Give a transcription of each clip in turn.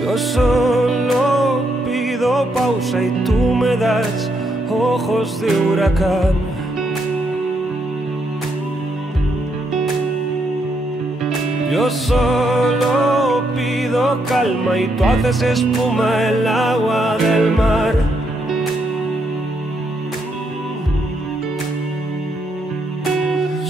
Yo solo pido pausa y tú me das ojos de huracán. Yo solo pido calma y tú haces espuma el agua del mar.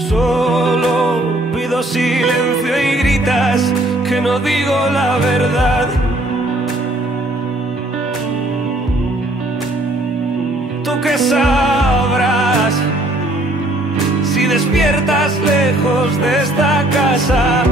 Solo pido silencio y gritas que no digo la verdad. Tú que sabrás si despiertas lejos de esta casa.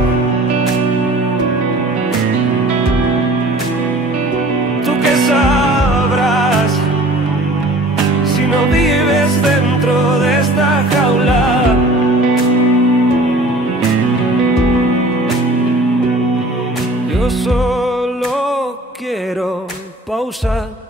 Tú que sabrás si no vives dentro de esta jaula. Yo solo quiero pausa,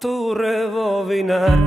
tu rebobinar.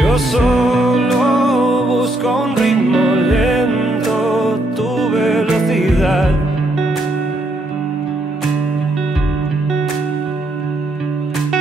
Yo solo busco un ritmo lento, tu velocidad.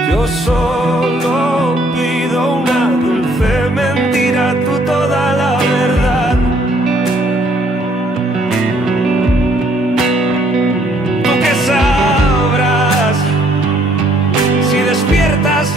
Yo solo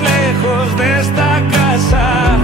lejos de esta casa.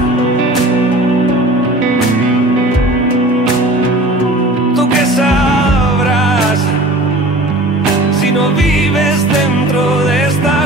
Tú que sabrás si no vives dentro de esta